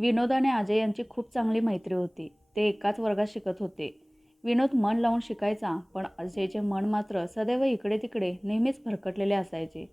विनोद आणि अजय यांची खूप चांगली मैत्री होती. ते एकाच वर्गात शिकत होते. विनोद मन लावून शिकायचा पण अजयचे मन मात्र सदैव इकडे तिकडे नेहमीच भरकटलेले असायचे.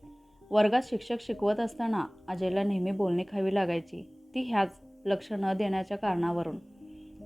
वर्गात शिक्षक शिकवत असताना अजयला नेहमी बोलणी खावी लागायची. ती ह्याच लक्ष न देण्याच्या कारणावरून.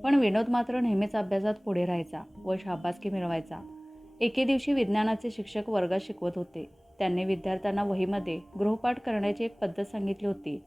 पण विनोद मात्र नेहमीच अभ्यासात पुढे राहायचा व शाबासकी मिळवायचा. एके दिवशी विज्ञानाचे शिक्षक वर्गात शिकवत होते. त्यांनी विद्यार्थ्यांना वहीमध्ये गृहपाठ करण्याची एक पद्धत सांगितली होती.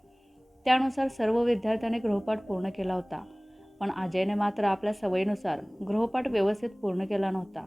त्यानुसार सर्व विद्यार्थ्यांनी गृहपाठ पूर्ण केला होता. पण अजयने मात्र आपल्या सवयीनुसार गृहपाठ व्यवस्थित पूर्ण केला नव्हता.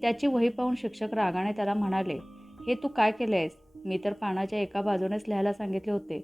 त्याची वही पाहून शिक्षक रागाने त्याला म्हणाले हे तू काय केले आहेस मी तर पानाच्या एका बाजूनेच लिहायला सांगितले होते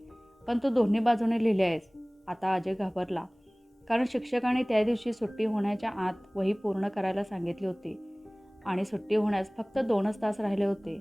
पण तू दोन्ही बाजूने लिहिले आहेस. आता अजय घाबरला. कारण शिक्षकांनी त्या दिवशी सुट्टी होण्याच्या आत वही पूर्ण करायला सांगितली होती. आणि सुट्टी होण्यास फक्त दोनच तास राहिले होते.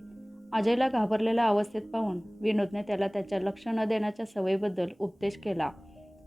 अजयला घाबरलेल्या अवस्थेत पाहून विनोदने त्याला त्याच्या लक्ष न देण्याच्या सवयीबद्दल उपदेश केला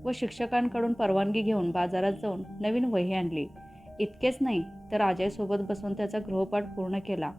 व शिक्षकांकडून परवानगी घेऊन बाजारात जाऊन नवीन वही आणली. इतकेच नाही तर अजयसोबत बसून त्याचा गृहपाठ पूर्ण केला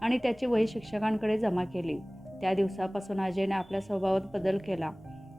आणि त्याची वही शिक्षकांकडे जमा केली. त्या दिवसापासून अजयने आपल्या स्वभावात बदल केला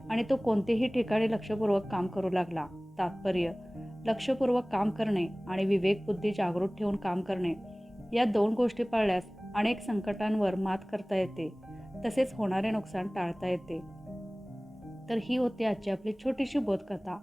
आणि तो कोणतेही ठिकाणी लक्षपूर्वक काम करू लागला. तात्पर्य लक्षपूर्वक काम करणे आणि विवेकबुद्धी जागृत ठेवून काम करणे या दोन गोष्टी पाळल्यास अनेक संकटांवर मात करता येते. तसेच होणारे नुकसान टाळता येते. तर ही होती आजची आपली छोटीशी बोधकथा.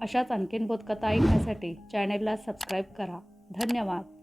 अशाच आणखीन बोधकथा ऐकण्यासाठी चॅनेलला सबस्क्राईब करा. धन्यवाद.